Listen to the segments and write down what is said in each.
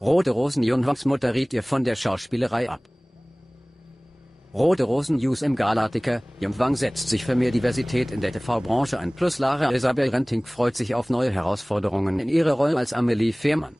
Rote Rosen Junwangs Mutter riet ihr von der Schauspielerei ab. Rote Rosen News im Galatiker, Jungwang setzt sich für mehr Diversität in der TV-Branche ein. Plus Lara Isabel Renting freut sich auf neue Herausforderungen in ihrer Rolle als Amelie Fehrmann.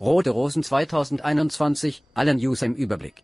Rote Rosen 2021, alle News im Überblick.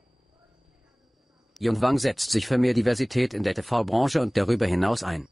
Jungwang setzt sich für mehr Diversität in der TV-Branche und darüber hinaus ein.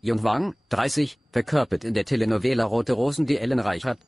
Jungwang, 30, verkörpert in der Telenovela Rote Rosen die Ellen Reichert,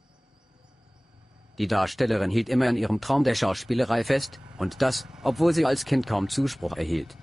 die Darstellerin hielt immer an ihrem Traum der Schauspielerei fest, und das, obwohl sie als Kind kaum Zuspruch erhielt.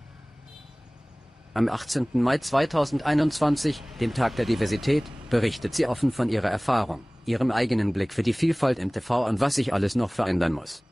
Am 18. Mai 2021, dem Tag der Diversität, berichtet sie offen von ihrer Erfahrung, ihrem eigenen Blick für die Vielfalt im TV und was sich alles noch verändern muss.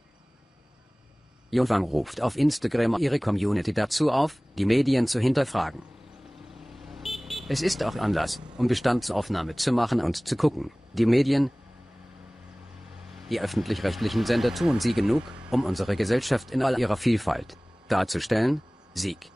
Jungwang ruft auf Instagram ihre Community dazu auf, die Medien zu hinterfragen. Es ist auch Anlass, um Bestandsaufnahme zu machen und zu gucken. Die Medien, die öffentlich-rechtlichen Sender tun sie genug, um unsere Gesellschaft in all ihrer Vielfalt darzustellen? Sieg.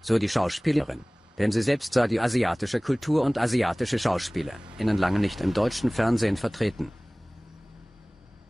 So die Schauspielerin. Denn sie selbst sah die asiatische Kultur und asiatische Schauspieler innen lange nicht im deutschen Fernsehen vertreten.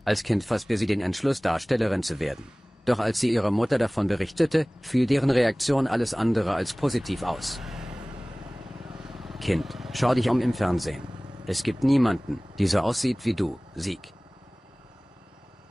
Als Kind fasste sie den Entschluss, Darstellerin zu werden. Doch als sie ihrer Mutter davon berichtete, fiel deren Reaktion alles andere als positiv aus. Kind, schau dich um im Fernsehen. Es gibt niemanden, der so aussieht wie du, Sieg.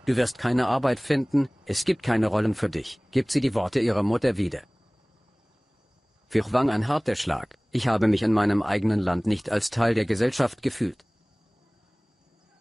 Du wirst keine Arbeit finden, es gibt keine Rollen für dich, gibt sie die Worte ihrer Mutter wieder. Für Wang ein harter Schlag, ich habe mich in meinem eigenen Land nicht als Teil der Gesellschaft gefühlt.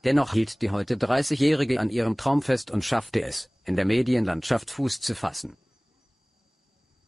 Dennoch hielt die heute 30-Jährige an ihrem Traum fest und schaffte es, in der Medienlandschaft Fuß zu fassen.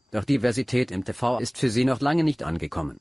Doch Diversität im TV ist für sie noch lange nicht angekommen.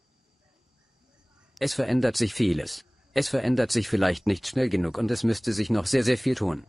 Es verändert sich vieles, es verändert sich vielleicht nicht schnell genug und es müsste sich noch sehr, sehr viel tun.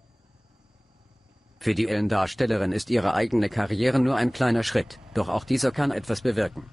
Für die Ellen-Darstellerin ist ihre eigene Karriere nur ein kleiner Schritt, doch auch dieser kann etwas bewirken.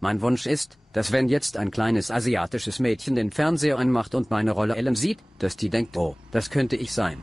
Mein Wunsch ist, dass wenn jetzt ein kleines asiatisches Mädchen den Fernseher anmacht und meine Rolle Ellen sieht, dass die denkt, oh, das könnte ich sein.